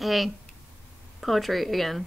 Hey, poetry again.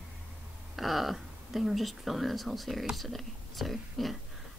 Uh, I think I'm just filming this whole series today. So, yeah.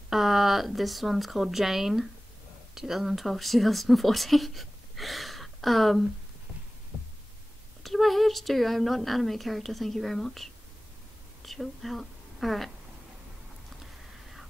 Uh, this one's called Jane, 2012 to 2014. um, what did my hair just do? I'm not an anime character, thank you very much. Chill out. Alright.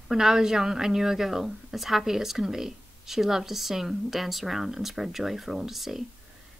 When I was young, I knew a girl, as happy as can be. She loved to sing, dance around, and spread joy for all to see.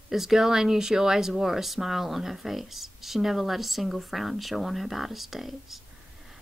This girl I knew she always wore a smile on her face. She never let a single frown show on her baddest days.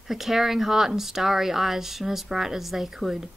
Her caring heart and starry eyes shone as bright as they could.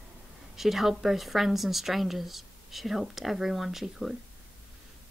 She'd helped both friends and strangers. She'd helped everyone she could.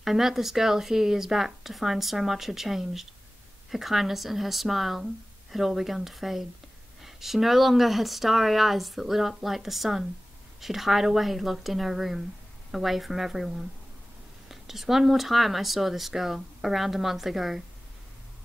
I met this girl a few years back to find so much had changed. Her kindness and her smile had all begun to fade. She no longer had starry eyes that lit up like the sun. She'd hide away, locked in her room, away from everyone. Just one more time I saw this girl, around a month ago.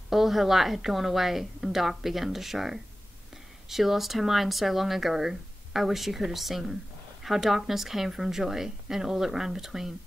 All her light had gone away, and dark began to show. She lost her mind so long ago, I wish you could have seen how darkness came from joy, and all that ran between.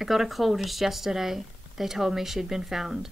I got a call just yesterday, they told me she'd been found,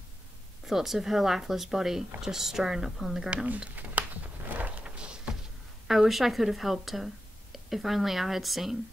thoughts of her lifeless body just strewn upon the ground. I wish I could have helped her, if only I had seen.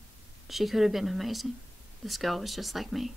She could have been amazing. This girl was just like me.